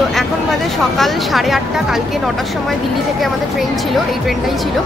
তো এখন বাজে সকাল সাড়ে আটটা, কালকে নটার সময় দিল্লি থেকে আমাদের ট্রেন ছিল, এই ট্রেনটাই ছিল।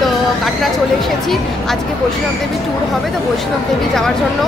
তো কাটরা চলে এসেছি। আজকে বৈষ্ণব দেবী ট্যুর হবে, তো বৈষ্ণব দেবী যাওয়ার জন্য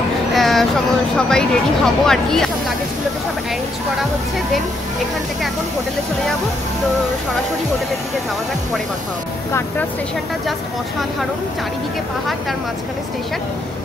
সবাই রেডি হব আর কি। সব লাগেজগুলোকে সব অ্যারেঞ্জ করা হচ্ছে। দেন এখান থেকে এখন হোটেলে চলে যাব। তো সরাসরি হোটেলের দিকে যাওয়া যাক, পরে কথা কাটরা স্টেশনটা জাস্ট অসাধারণ, চারিদিকে পাহাড়, তার মাঝখানে স্টেশন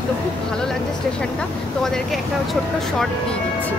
তো খুব ভালো লাগছে স্টেশনটা তোমাদেরকে একটা ছোট্ট শর্ট দিয়ে দিচ্ছি।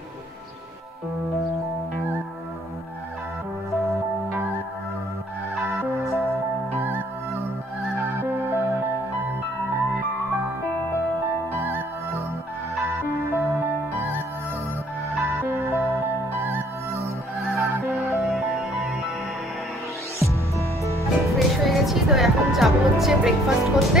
যাব হচ্ছে ব্রেকফাস্ট করতে।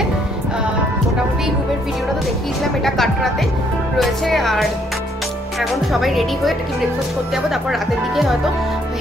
মোটামুটি রুমের ভিডিওটা তো দেখিয়েছিলাম, এটা কাটরাতে রয়েছে। আর এখন সবাই রেডি হয়ে কি ব্রেকফাস্ট করতে যাব, তারপর রাতের দিকে হয়তো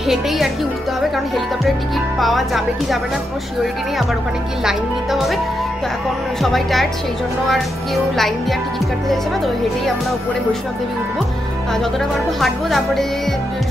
হেঁটেই আর কি উঠতে হবে, কারণ হেলিকপ্টারের টিকিট পাওয়া যাবে কি যাবে না, কোনো সিওরিটি নেই, আবার ওখানে গিয়ে লাইন নিতে হবে। তো এখন সবাই টায়ার্ড সেই জন্য আর কেউ লাইন দিয়ে টিকিট কাটতে চাইছে না, তো হেঁটেই আমরা উপরে বৈষ্ণব দেবী উঠবো। যতটা পারব হাঁটবো, তারপরে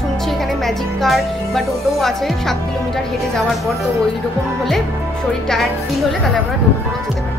শুনছি এখানে ম্যাজিক কার বা টোটোও আছে, সাত কিলোমিটার হেঁটে যাওয়ার পর, তো ওই রকম হলে শরীর টায়ার্ড ফিল হলে তাহলে আমরা টোটো করেও যেতে পারি।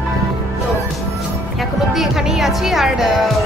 তো এখন অবধি এখানেই আছি আর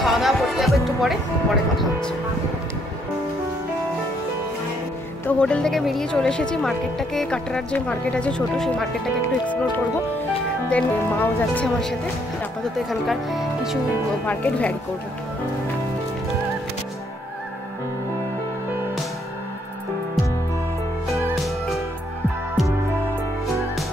খাওয়া দাওয়া করতে যাব একটু পরে পরে কথা হচ্ছে। তো হোটেল থেকে বেরিয়ে চলে এসেছি। মার্কেটটাকে, কাটরার যে মার্কেট আছে ছোট, সেই মার্কেটটাকে একটু এক্সপ্লোর করব। দেন মাও যাচ্ছে আমার সাথে। আপাতত এখানকার কিছু মার্কেট ভ্যারি করব।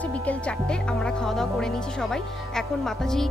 হচ্ছে বিকেল চারটে, আমরা খাওয়া দাওয়া করে নিয়েছি সবাই। এখন মাতাজি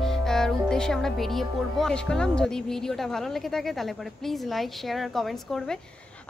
উদ্দেশ্যে আমরা বেরিয়ে পড়ব। শেষ করলাম, যদি ভিডিওটা ভালো লেগে থাকে তাহলে পরে প্লিজ লাইক শেয়ার আর কমেন্টস করবে।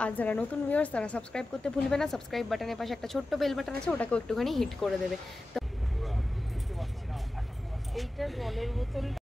আর যারা নতুন ভিউয়ার্স তারা সাবস্ক্রাইব করতে ভুলবে না। সাবস্ক্রাইব বাটনের পাশে একটা ছোট্ট বেল বাটন আছে, ওটাকেও একটুখানি হিট করে দেবে। তো এইটা জলের বোতল